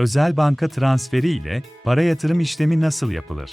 Özel banka transferi ile para yatırım işlemi nasıl yapılır?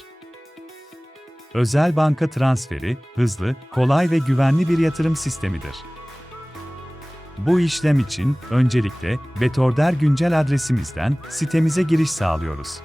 Özel banka transferi, hızlı, kolay ve güvenli bir yatırım sistemidir. Bu işlem için öncelikle Betorder güncel adresimizden sitemize giriş sağlıyoruz.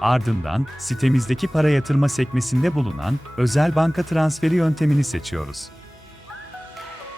Ardından sitemizdeki para yatırma sekmesinde bulunan özel banka transferi yöntemini seçiyoruz.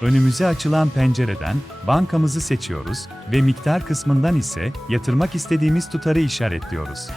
Önümüze açılan pencereden bankamızı seçiyoruz ve miktar kısmından ise yatırmak istediğimiz tutarı işaretliyoruz.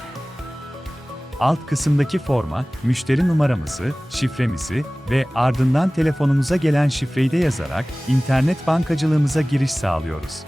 Alt kısımdaki forma müşteri numaramızı, şifremizi ve ardından telefonumuza gelen şifreyi de yazarak internet bankacılığımıza giriş sağlıyoruz.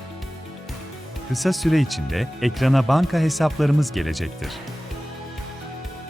Kısa süre içinde ekrana banka hesaplarımız gelecektir.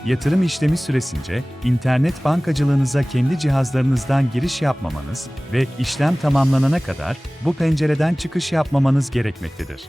Yatırım işlemi süresince internet bankacılığınıza kendi cihazlarınızdan giriş yapmamanız ve işlem tamamlanana kadar bu pencereden çıkış yapmamanız gerekmektedir.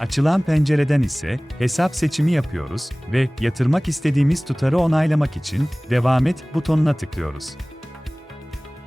Açılan pencereden ise hesap seçimi yapıyoruz ve yatırmak istediğimiz tutarı onaylamak için devam et butonuna tıklıyoruz.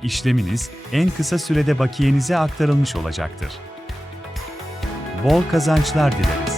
İşleminiz en kısa sürede bakiyenize aktarılmış olacaktır. Bol kazançlar dileriz.